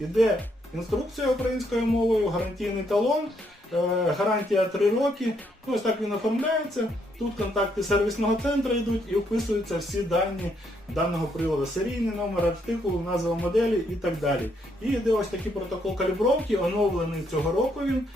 іде інструкція українською мовою, гарантійний талон, е, гарантія 3 роки. Ну, ось так він оформляється. Тут контакти сервісного центру йдуть і вписуються всі дані даного приладу. Серійний номер, артикул, назва моделі і так далі. І йде ось такий протокол калібровки, оновлений цього року він.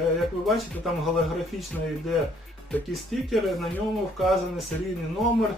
Е, Як ви бачите, там голографічно йде такі стікери, на ньому вказаний серійний номер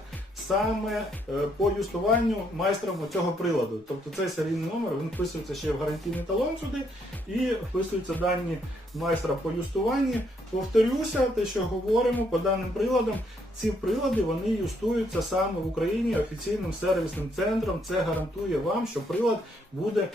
саме е, по юстуванню майстром цього приладу. Тобто цей серійний номер він вписується ще в гарантійний талон сюди і вписуються дані майстра по юстуванні. Повторюся, те, що говоримо по даним приладам, ці прилади вони юстуються саме в Україні офіційним сервісним центром. Це гарантує вам, що прилад буде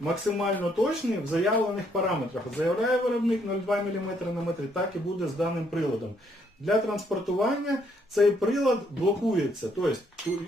максимально точний в заявлених параметрах. Заявляє виробник 0,2 мм на метрі, так і буде з даним приладом. Для транспортування цей прилад блокується. Тобто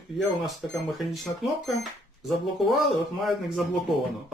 є у нас така механічна кнопка, заблокували, от маятник заблоковано.